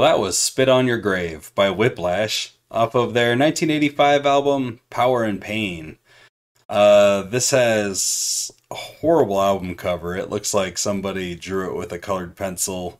Well, that was Spit on Your Grave by Whiplash off of their 1985 album Power and Pain. Uh, this has a horrible album cover. It looks like somebody drew it with a colored pencil.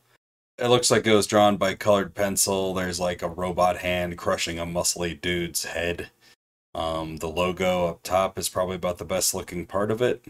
It looks like it was drawn by colored pencil. There's like a robot hand crushing a muscly dude's head. Um, the logo up top is probably about the best looking part of it.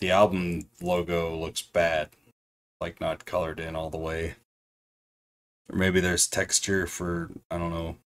The album logo looks bad, like not colored in all the way. Or maybe there's texture for, I don't know,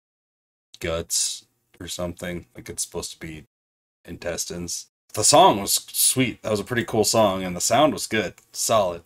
guts or something. Like it's supposed to be intestines. The song was sweet. That was a pretty cool song, and the sound was good. Solid.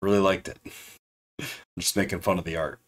Really liked it. I'm just making fun of the art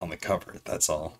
on the cover, that's all.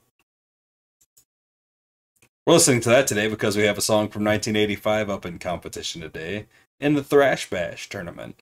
We're listening to that today because we have a song from 1985 up in competition today in the Thrash Bash tournament.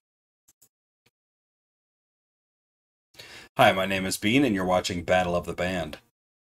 Hi, my name is Bean, and you're watching Battle of the Band.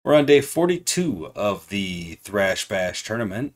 We're on day 42 of the Thrash Bash tournament,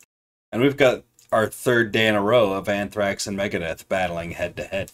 and we've got our third day in a row of Anthrax and Megadeth battling head to head.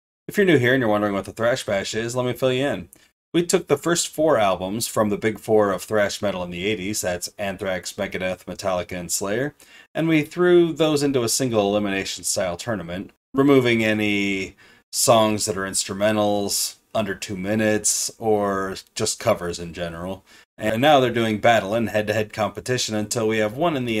If you're new here and you're wondering what the Thrash Bash is, let me fill you in. We took the first four albums from the big four of thrash metal in the 80s that's Anthrax, Megadeth, Metallica, and Slayer and we threw those into a single elimination style tournament, removing any songs that are instrumentals under two minutes or just covers in general. And now they're doing battle and head to head competition until we have one in the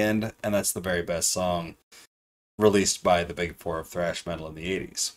end, and that's the very best song released by the Big Four of thrash metal in the 80s.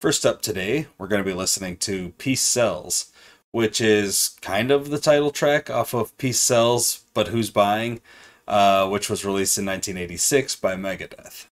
First up today, we're going to be listening to Peace Sells, which is kind of the title track off of Peace Sells, but Who's Buying, uh, which was released in 1986 by Megadeth.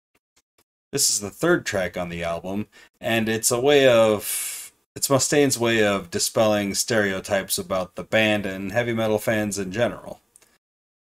This is the third track on the album, and it's a way of. It's Mustaine's way of dispelling stereotypes about the band and heavy metal fans in general.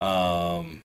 Um,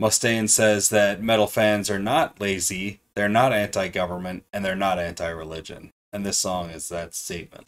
Mustaine says that metal fans are not lazy, they're not anti government, and they're not anti religion. And this song is that statement.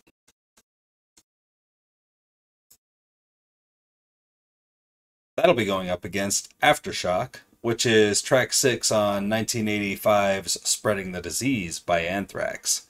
That'll be going up against Aftershock, which is track 6 on 1985's Spreading the Disease by Anthrax.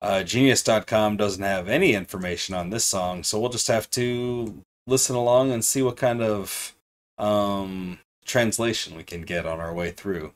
Uh, Genius.com doesn't have any information on this song, so we'll just have to listen along and see what kind of um, translation we can get on our way through.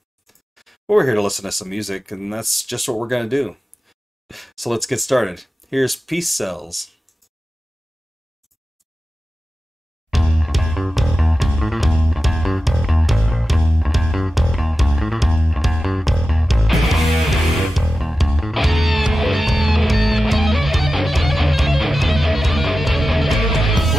But we're here to listen to some music, and that's just what we're going to do. So let's get started. Here's Peace Sells.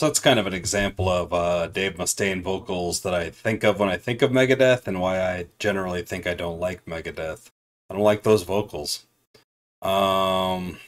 So that's kind of an example of uh, Dave Mustaine vocals that I think of when I think of Megadeth and why I generally think I don't like Megadeth. I don't like those vocals. Um,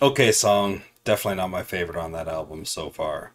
okay, song. Definitely not my favorite on that album so far.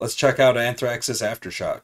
Let's check out Anthrax's Aftershock.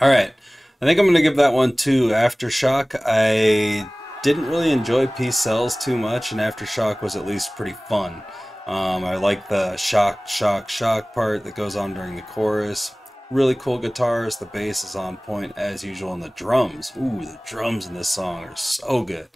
All right. I think I'm going to give that one to Aftershock. I didn't really enjoy Peace Sells too much, and Aftershock was at least pretty fun. Um, I like the shock, shock, shock part that goes on during the chorus. Really cool guitars. The bass is on point as usual, and the drums. Ooh, the drums in this song are so good.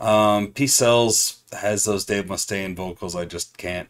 Um, Sells has those Dave Mustaine vocals. I just can't.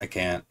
I can't.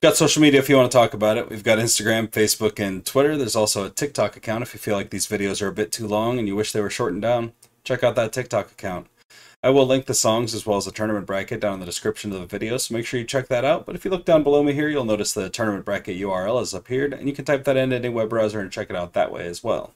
Got social media if you want to talk about it. We've got Instagram, Facebook, and Twitter. There's also a TikTok account if you feel like these videos are a bit too long and you wish they were shortened down. Check out that TikTok account. I will link the songs as well as the tournament bracket down in the description of the video, so make sure you check that out. But if you look down below me here, you'll notice the tournament bracket URL has appeared, and you can type that in any web browser and check it out that way as well.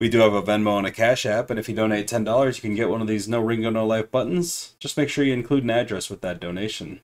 We do have a Venmo and a Cash App, and if you donate $10, you can get one of these No Ringo No Life buttons. Just make sure you include an address with that donation.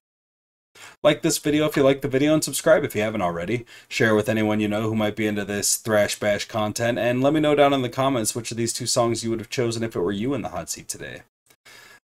Like this video if you like the video, and subscribe if you haven't already. Share with anyone you know who might be into this Thrash Bash content, and let me know down in the comments which of these two songs you would have chosen if it were you in the hot seat today.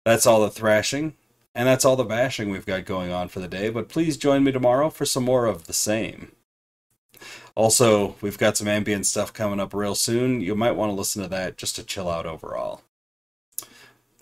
That's all the thrashing, and that's all the bashing we've got going on for the day, but please join me tomorrow for some more of the same. Also, we've got some ambient stuff coming up real soon. You might want to listen to that just to chill out overall.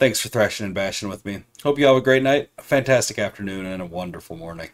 Thanks for thrashing and bashing with me. Hope you have a great night, a fantastic afternoon, and a wonderful morning.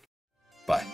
Bye.